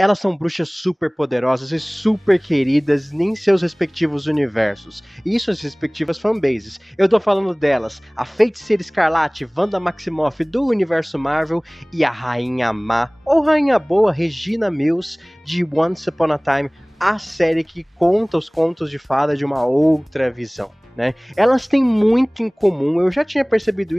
Elas são bruxas super poderosas e super queridas em seus respectivos universos e suas respectivas fanbases. Eu tô falando delas, a Feiticeira Escarlate, Wanda Maximoff do universo Marvel e a Rainha Má, ou Rainha Boa, Regina Mills, de Once Upon a Time, a série que conta os contos de fada de uma outra visão. Né? Elas têm muito em comum, eu já tinha percebido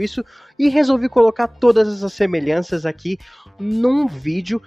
isso e resolvi colocar todas essas semelhanças aqui num vídeo.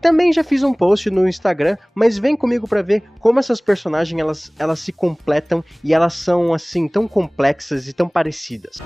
Também já fiz um post no Instagram, mas vem comigo para ver como essas personagens elas, elas se completam e elas são assim tão complexas e tão parecidas.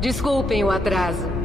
Desculpem o atraso.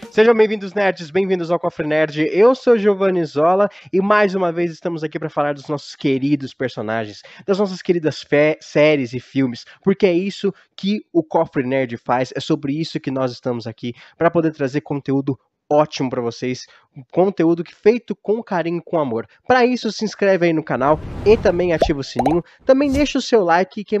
Sejam bem-vindos, nerds, bem-vindos ao Cofre Nerd. Eu sou Giovanni Zola e mais uma vez estamos aqui para falar dos nossos queridos personagens, das nossas queridas séries e filmes, porque é isso que o Cofre Nerd faz, é sobre isso que nós estamos aqui, para poder trazer conteúdo ótimo para vocês, conteúdo que feito com carinho e com amor. Para isso, se inscreve aí no canal e também ativa o sininho. Também deixa o seu like, que é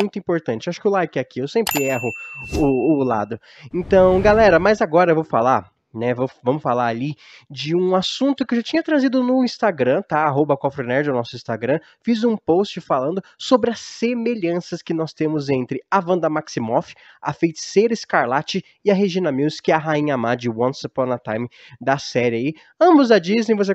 muito importante. Acho que o like aqui, eu sempre erro o, o lado. Então, galera, mas agora eu vou falar né? Vamos falar ali de um assunto que eu já tinha trazido no Instagram, tá? Arroba Cofrenerd, é o nosso Instagram. Fiz um post falando sobre as semelhanças que nós temos entre a Wanda Maximoff, a Feiticeira Escarlate e a Regina Mills, que é a Rainha Má de Once Upon a Time da série aí. Ambos da Disney, você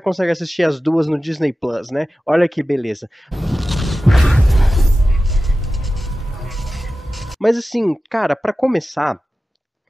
consegue assistir as duas no Disney Plus, né? Olha que beleza. Mas assim, cara, para começar,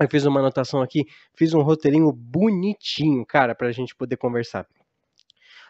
eu fiz uma anotação aqui, fiz um roteirinho bonitinho, cara, pra gente poder conversar.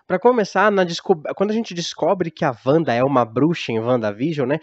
Para começar, na quando a gente descobre que a Wanda é uma bruxa em WandaVision, né?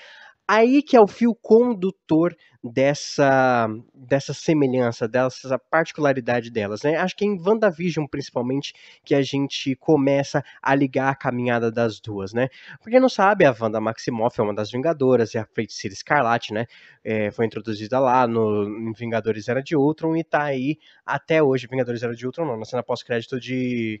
Aí que é o fio condutor dessa, dessa semelhança, dessa particularidade delas, né? Acho que é em WandaVision, principalmente, que a gente começa a ligar a caminhada das duas, né? Porque não sabe, a Wanda Maximoff é uma das Vingadoras, e a Feiticeira Escarlate, né? É, foi introduzida lá no em Vingadores Era de Ultron e tá aí até hoje, Vingadores Era de Ultron não, na cena pós-crédito de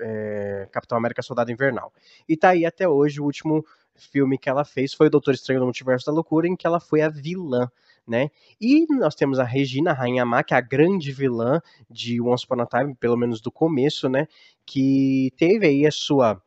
é, Capitão América Soldado Invernal. E tá aí até hoje o último filme que ela fez foi o Doutor Estranho no Multiverso da Loucura, em que ela foi a vilã. Né? E nós temos a Regina, Rainha Má, que é a grande vilã de Once Upon a Time, pelo menos do começo, né? Que teve aí a sua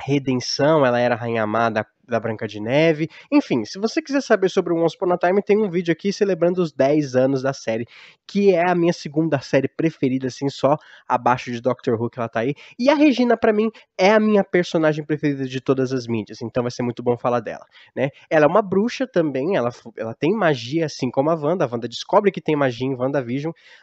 redenção, ela era Rainha Má da Branca de Neve. Enfim, se você quiser saber sobre o Once Upon a Time, tem um vídeo aqui celebrando os 10 anos da série, que é a minha segunda série preferida, assim, só abaixo de Doctor Who que ela tá aí. E a Regina, para mim, é a minha personagem preferida de todas as mídias, então vai ser muito bom falar dela, né? Ela é uma bruxa também, ela, ela tem magia, assim como a Wanda. A Wanda descobre que tem magia em WandaVision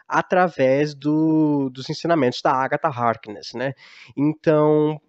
através do, dos ensinamentos da Agatha Harkness, né? Então,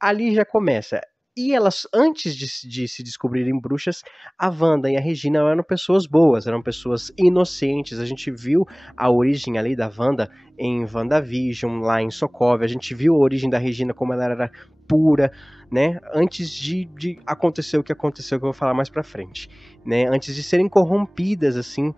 ali já começa. E elas, antes de, de, se descobrirem bruxas, a Wanda e a Regina eram pessoas boas, eram pessoas inocentes. A gente viu a origem ali da Wanda em WandaVision, lá em Sokovia. A gente viu a origem da Regina, como ela era pura, né? Antes de, de acontecer o que aconteceu, que eu vou falar mais pra frente, né? Antes de serem corrompidas, assim,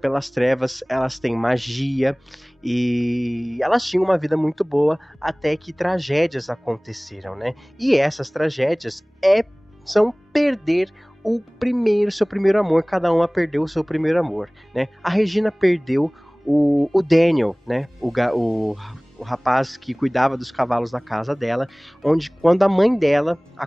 pelas trevas, elas têm magia e elas tinham uma vida muito boa até que tragédias aconteceram, né? E essas tragédias é são perder o primeiro, seu primeiro amor, cada uma perdeu o seu primeiro amor, né? A Regina perdeu o, o Daniel, né? O, o, o rapaz que cuidava dos cavalos da casa dela, onde quando a mãe dela, a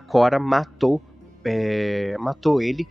Cora, matou, é, matou ele,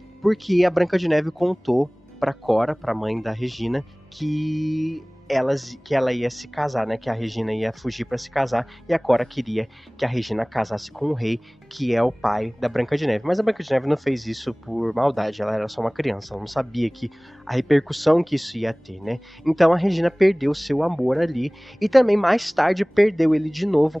porque a Branca de Neve contou para Cora, para a mãe da Regina, que elas, que ela ia se casar, né? Que a Regina ia fugir para se casar e a Cora queria que a Regina casasse com o rei, que é o pai da Branca de Neve. Mas a Branca de Neve não fez isso por maldade, ela era só uma criança, ela não sabia que a repercussão que isso ia ter, né? Então a Regina perdeu seu amor ali e também mais tarde perdeu ele de novo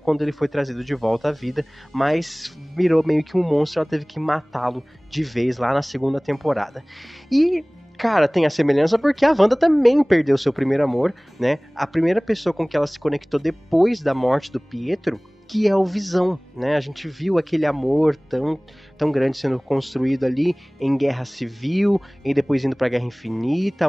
quando ele foi trazido de volta à vida, mas virou meio que um monstro, ela teve que matá-lo de vez lá na segunda temporada. E cara, tem a semelhança porque a Wanda também perdeu seu primeiro amor, né? A primeira pessoa com que ela se conectou depois da morte do Pietro que é o Visão, né? A gente viu aquele amor tão, tão grande sendo construído ali em Guerra Civil e depois indo para Guerra Infinita,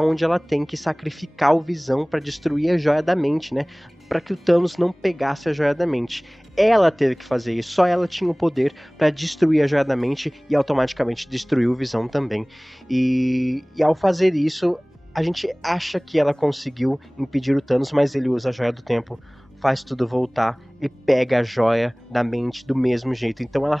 onde ela tem que sacrificar o Visão para destruir a Joia da Mente, né? Para que o Thanos não pegasse a Joia da Mente. Ela teve que fazer isso, só ela tinha o poder para destruir a Joia da Mente e automaticamente destruir o Visão também. E, e ao fazer isso, a gente acha que ela conseguiu impedir o Thanos, mas ele usa a Joia do Tempo faz tudo voltar e pega a joia da mente do mesmo jeito. Então ela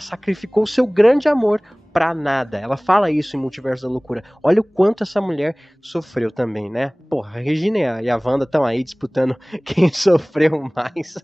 sacrificou seu grande amor pra nada. Ela fala isso em Multiverso da Loucura. Olha o quanto essa mulher sofreu também, né? Porra, a Regina e a Wanda estão aí disputando quem sofreu mais.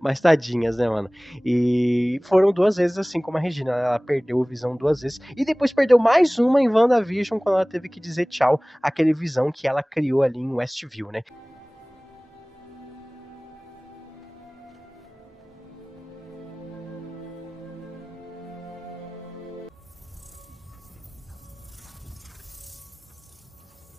Mas tadinhas, né, mano? E foram duas vezes assim como a Regina. Ela perdeu o Visão duas vezes. E depois perdeu mais uma em WandaVision quando ela teve que dizer tchau àquele Visão que ela criou ali em Westview, né?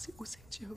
Consigo sentir.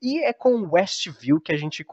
E é com Westview que a gente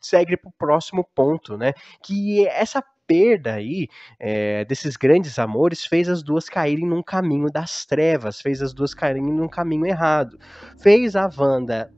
segue para o próximo ponto, né? Que essa perda aí é, desses grandes amores fez as duas caírem num caminho das trevas, fez as duas caírem num caminho errado, fez a Wanda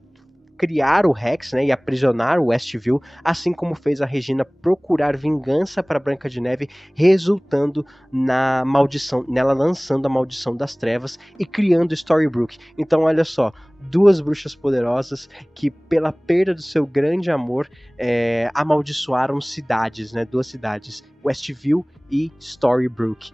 criar o Rex, né, e aprisionar o Westview, assim como fez a Regina procurar vingança para Branca de Neve, resultando na maldição, nela lançando a maldição das trevas e criando Storybrooke. Então, olha só, duas bruxas poderosas que, pela perda do seu grande amor, é, amaldiçoaram cidades, né, duas cidades, Westview e Storybrooke.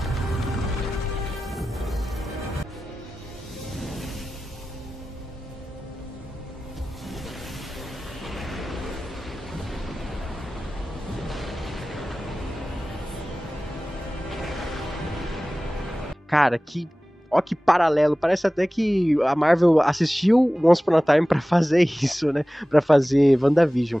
Cara, que ó que paralelo, parece até que a Marvel assistiu Once Upon a Time para fazer isso, né? Para fazer WandaVision.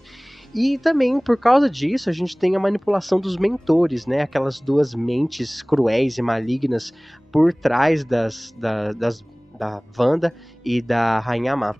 E também por causa disso, a gente tem a manipulação dos mentores, né? Aquelas duas mentes cruéis e malignas por trás das, da, das, da Wanda e da Rainha Má.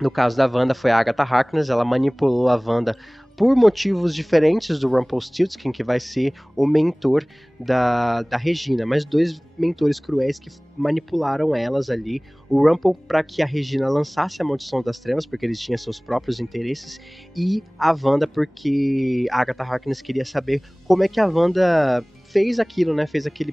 No caso da Wanda foi a Agatha Harkness, ela manipulou a Wanda por motivos diferentes do Rumpelstiltskin, que vai ser o mentor da, da Regina, mas dois mentores cruéis que manipularam elas ali. O Rumpel para que a Regina lançasse a Maldição das Trevas, porque eles tinham seus próprios interesses, e a Wanda porque a Agatha Harkness queria saber como é que a Wanda fez aquilo, né? Fez aquele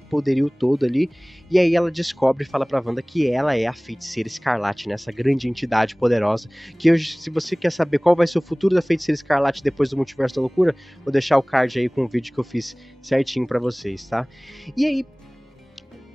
poderio todo ali. E aí ela descobre e fala pra Wanda que ela é a feiticeira escarlate, né? Essa grande entidade poderosa. Que hoje, se você quer saber qual vai ser o futuro da feiticeira escarlate depois do multiverso da loucura, vou deixar o card aí com o vídeo que eu fiz certinho para vocês, tá? E aí,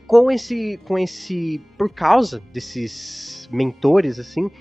com esse, com esse, por causa desses mentores, assim,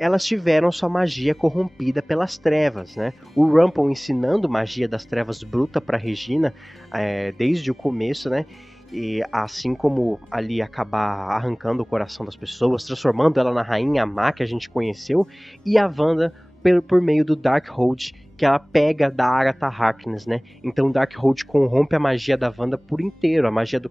elas tiveram sua magia corrompida pelas trevas, né? O Rumpel ensinando magia das trevas bruta para Regina é, desde o começo, né? E assim como ali acabar arrancando o coração das pessoas, transformando ela na rainha má que a gente conheceu, e a Wanda por, por meio do Darkhold, que ela pega da Agatha Harkness, né? Então Darkhold corrompe a magia da Wanda por inteiro, a magia do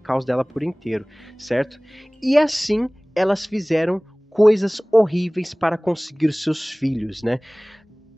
caos dela por inteiro, certo? E assim elas fizeram coisas horríveis para conseguir seus filhos, né?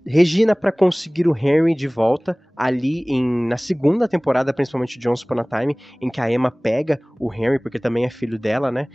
Regina para conseguir o Henry de volta ali em, na segunda temporada, principalmente de Once Upon a Time, em que a Emma pega o Henry, porque também é filho dela, né?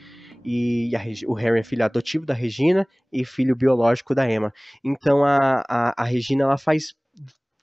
E a, o Henry é filho adotivo da Regina e filho biológico da Emma. Então a, a, a Regina ela faz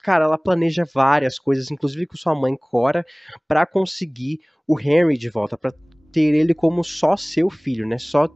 cara, ela planeja várias coisas, inclusive com sua mãe Cora, para conseguir o Henry de volta, para ter ele como só seu filho, né? Só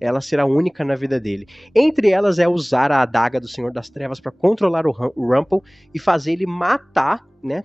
ela será única na vida dele. Entre elas é usar a adaga do Senhor das Trevas para controlar o, o Rumple e fazer ele matar, né,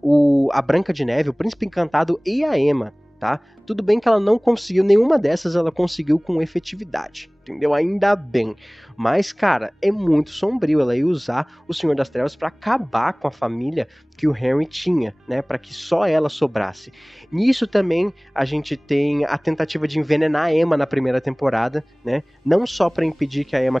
o, a Branca de Neve, o Príncipe Encantado e a Emma, tá? Tudo bem que ela não conseguiu, nenhuma dessas ela conseguiu com efetividade, entendeu? Ainda bem. Mas, cara, é muito sombrio ela ia usar o Senhor das Trevas para acabar com a família que o Henry tinha, né? Para que só ela sobrasse. Nisso também a gente tem a tentativa de envenenar a Emma na primeira temporada, né? Não só para impedir que a Emma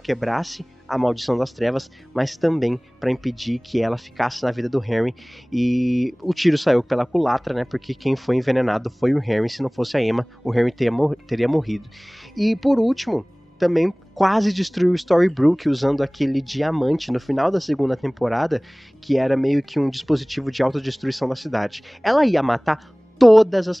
quebrasse a maldição das trevas, mas também para impedir que ela ficasse na vida do Harry. E o tiro saiu pela culatra, né? Porque quem foi envenenado foi o Harry. Se não fosse a Emma, o Harry teria, mor teria morrido. E por último, também quase destruiu Storybrooke usando aquele diamante no final da segunda temporada, que era meio que um dispositivo de autodestruição da cidade. Ela ia matar todas as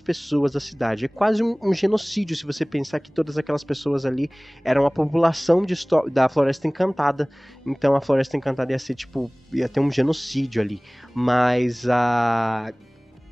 pessoas da cidade. É quase um, um, genocídio se você pensar que todas aquelas pessoas ali eram a população de, da Floresta Encantada. Então a Floresta Encantada ia ser tipo, ia ter um genocídio ali. Mas a.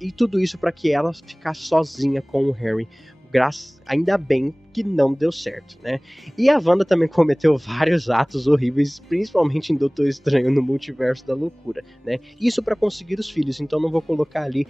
E tudo isso para que ela ficasse sozinha com o Harry graças, ainda bem que não deu certo, né? E a Wanda também cometeu vários atos horríveis, principalmente em Doutor Estranho no Multiverso da Loucura, né? Isso para conseguir os filhos, então não vou colocar ali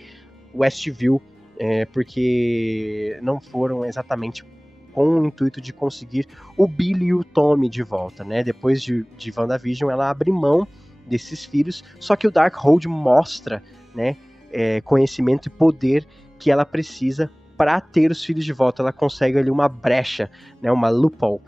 Westview, é, porque não foram exatamente com o intuito de conseguir o Billy e o Tommy de volta, né? Depois de, de WandaVision, ela abre mão desses filhos, só que o Darkhold mostra, né, é, conhecimento e poder que ela precisa para ter os filhos de volta. Ela consegue ali uma brecha, né, uma loophole.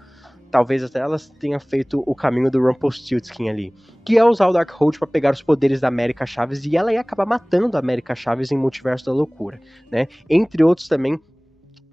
Talvez até ela tenha feito o caminho do Rumpelstiltskin ali, que é usar o Darkhold para pegar os poderes da América Chaves e ela ia acabar matando a América Chaves em Multiverso da Loucura, né? Entre outros também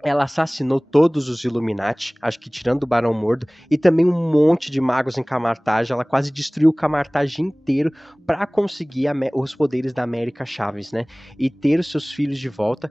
ela assassinou todos os Illuminati, acho que tirando o Barão Mordo, e também um monte de magos em Camartage. Ela quase destruiu o Camartage inteiro para conseguir os poderes da América Chaves, né? E ter os seus filhos de volta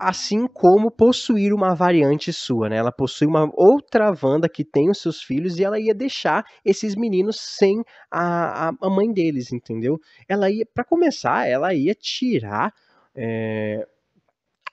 assim como possuir uma variante sua, né? Ela possui uma outra Wanda que tem os seus filhos e ela ia deixar esses meninos sem a, a mãe deles, entendeu? Ela ia, para começar, ela ia tirar é,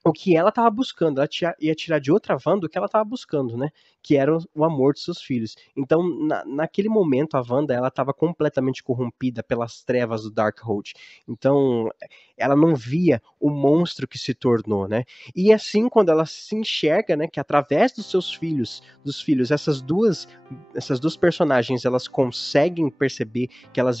o que ela estava buscando. Ela ia tirar de outra Wanda o que ela estava buscando, né? Que era o amor de seus filhos. Então, na, naquele momento, a Wanda ela estava completamente corrompida pelas trevas do Darkhold. Então, ela não via o monstro que se tornou, né? E assim, quando ela se enxerga, né, que através dos seus filhos, dos filhos, essas duas, essas duas personagens, elas conseguem perceber que elas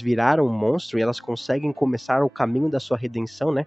viraram um monstro e elas conseguem começar o caminho da sua redenção, né?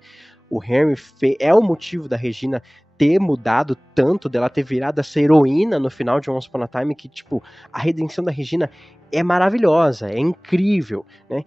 O Henry é o motivo da Regina ter mudado tanto, dela ter virado essa heroína no final de Once Upon a Time, que, tipo, a redenção da Regina é maravilhosa, é incrível, né?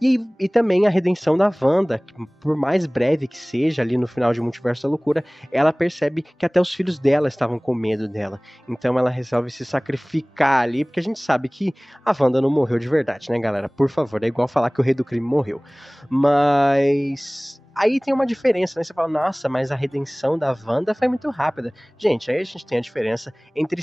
E, e também a redenção da Wanda, por mais breve que seja ali no final de Multiverso da Loucura, ela percebe que até os filhos dela estavam com medo dela. Então ela resolve se sacrificar ali, porque a gente sabe que a Wanda não morreu de verdade, né, galera? Por favor, é igual falar que o rei do crime morreu. Mas aí tem uma diferença, né? Você fala, nossa, mas a redenção da Wanda foi muito rápida. Gente, aí a gente tem a diferença entre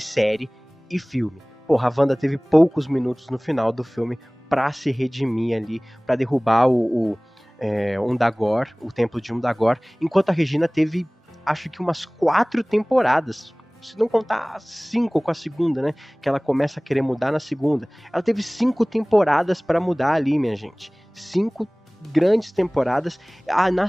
série e filme. Porra, a Wanda teve poucos minutos no final do filme para se redimir ali, para derrubar o, o é, Undagor, o templo de Undagor, enquanto a Regina teve, acho que umas quatro temporadas, se não contar cinco com a segunda, né? Que ela começa a querer mudar na segunda. Ela teve cinco temporadas para mudar ali, minha gente. Cinco grandes temporadas. Ah, na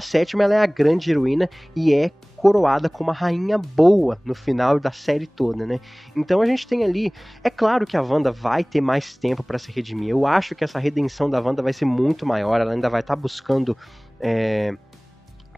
sétima ela é a grande heroína e é coroada como uma rainha boa no final da série toda, né? Então a gente tem ali, é claro que a Wanda vai ter mais tempo para se redimir. Eu acho que essa redenção da Wanda vai ser muito maior, ela ainda vai estar tá buscando é,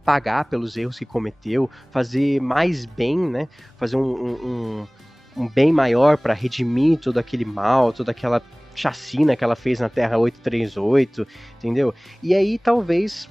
pagar pelos erros que cometeu, fazer mais bem, né? Fazer um, um, um bem maior para redimir todo aquele mal, toda aquela chacina que ela fez na Terra 838, entendeu? E aí talvez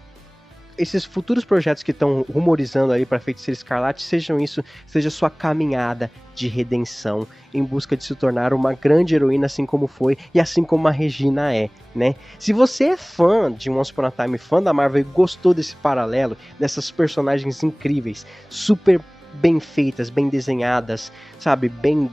esses futuros projetos que estão rumorizando aí para Feiticeiro Escarlate sejam isso, seja sua caminhada de redenção em busca de se tornar uma grande heroína assim como foi e assim como a Regina é, né? Se você é fã de Once Upon a Time, fã da Marvel e gostou desse paralelo, dessas personagens incríveis, super bem feitas, bem desenhadas, sabe, bem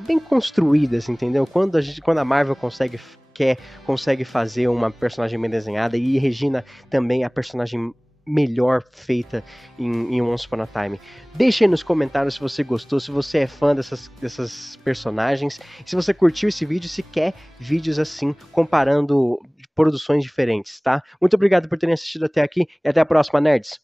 bem construídas, entendeu? Quando a, gente, quando a Marvel consegue quer consegue fazer uma personagem bem desenhada e Regina também a personagem melhor feita em, em Once Upon a Time. Deixe aí nos comentários se você gostou, se você é fã dessas, dessas personagens, se você curtiu esse vídeo, se quer vídeos assim, comparando produções diferentes, tá? Muito obrigado por terem assistido até aqui e até a próxima, nerds.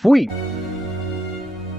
Fui!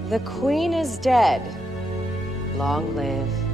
The Queen is dead. Long live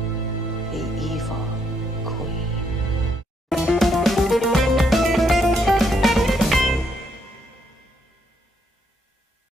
The evil.